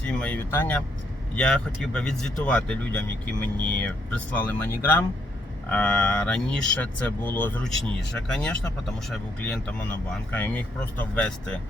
всі мої вітання. Я хотів би відзвітувати людям, які мені прислали маніграм. Раніше це було зручніше, звісно, тому що я був клієнтом Монобанка і міг просто ввести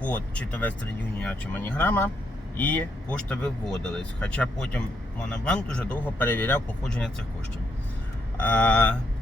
код чи то Western Union, чи Маніграма, і кошти виводились. Хоча потім Монобанк дуже довго перевіряв походження цих коштів.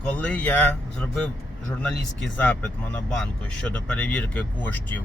Коли я зробив журналістський запит Монобанку щодо перевірки коштів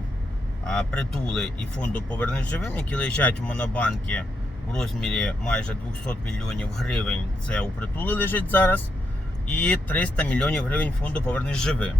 притули і фонду Повернись живим, які лежать в Монобанкі в розмірі майже 200 мільйонів гривень, це у притули лежить зараз, і 300 мільйонів гривень фонду Повернись живим.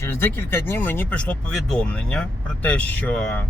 Через декілька днів мені прийшло повідомлення про те, що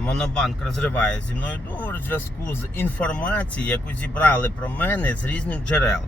Монобанк розриває зі мною договор у зв'язку з інформацією, яку зібрали про мене з різних джерел.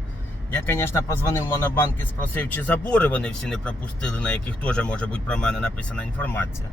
Я, звісно, позвонив Монобанк і спросив, чи забори вони всі не пропустили, на яких теж може бути про мене написана інформація.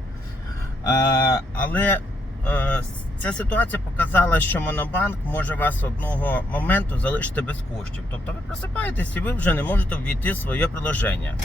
А, але е, ця ситуація показала, що Монобанк може вас одного моменту залишити без коштів. Тобто ви просипаєтесь і ви вже не можете ввійти в своє приложення.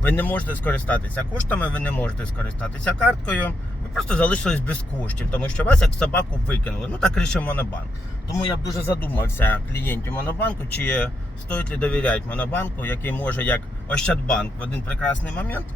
Ви не можете скористатися коштами, ви не можете скористатися карткою. Ви просто залишились без коштів, тому що вас як собаку викинули. Ну так рішив Монобанк. Тому я б дуже задумався клієнтів Монобанку, чи стоїть ли довіряти Монобанку, який може як Ощадбанк в один прекрасний момент.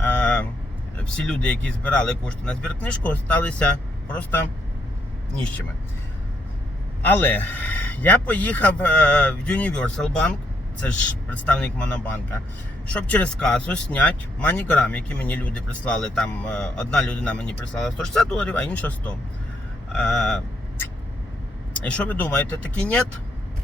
Е, всі люди, які збирали кошти на збіркнижку, сталися просто ніщими. Але я поїхав е, в Universal Bank, це ж представник Монобанка, щоб через касу зняти маніграм, які мені люди прислали. Там е, одна людина мені прислала 160 доларів, а інша 100. Е, і що ви думаєте, такі ні?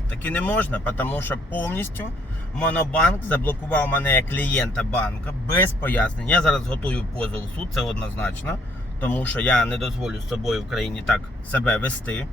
Таки не можна, тому що повністю Монобанк заблокував мене як клієнта банка без пояснень. Я зараз готую позов в суд, це однозначно, тому що я не дозволю з собою в країні так себе вести,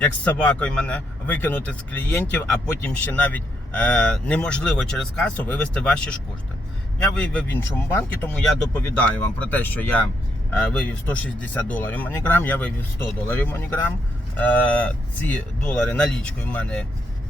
як з собакою мене викинути з клієнтів, а потім ще навіть е, неможливо через касу вивести ваші ж кошти. Я вивів в іншому банку, тому я доповідаю вам про те, що я е, вивів 160 доларів маніграм, я вивів 100 доларів маніграм. Е, ці долари налічкою в мене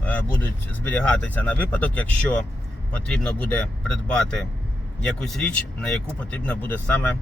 е, будуть зберігатися на випадок, якщо потрібно буде придбати якусь річ, на яку потрібно буде саме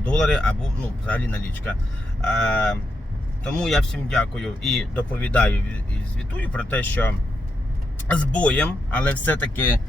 долари або ну, взагалі налічка. Е, Тому я всім дякую і доповідаю і звітую про те, що з боєм, але все-таки е,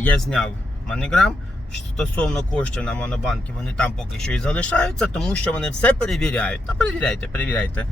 я зняв маніграм. Стосовно коштів на монобанки, вони там поки що і залишаються, тому що вони все перевіряють. Та перевіряйте, перевіряйте.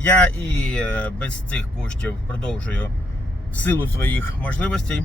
Я і е, без цих коштів продовжую в силу своїх можливостей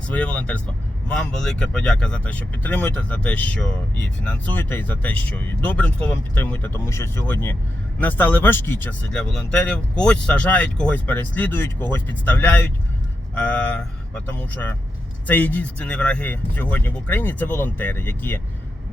своє волонтерство. Вам велика подяка за те, що підтримуєте, за те, що і фінансуєте, і за те, що і добрим словом підтримуєте, тому що сьогодні настали важкі часи для волонтерів. Когось сажають, когось переслідують, когось підставляють. Е, тому що це єдині враги сьогодні в Україні це волонтери, які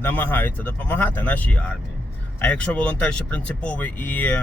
намагаються допомагати нашій армії. А якщо волонтер ще принциповий і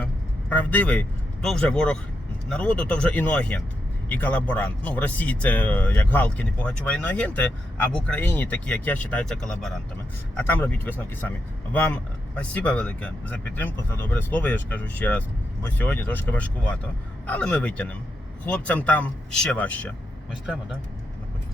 правдивий, то вже ворог народу, то вже іноагент і колаборант. Ну, в Росії це е, як Галкін і іноагенти, а в Україні такі, як я, вважаються колаборантами. А там робіть висновки самі. Вам спасибо велике за підтримку, за добре слово, я ж кажу ще раз, бо сьогодні трошки важкувато. Але ми витягнемо. Хлопцям там ще важче. Ось прямо, так? Да? На почту.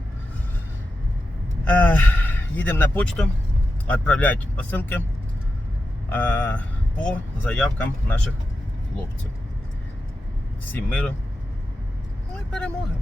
Е, їдемо на почту, відправляти посилки е, по заявкам наших хлопців. Всім миру. Muito para morrer.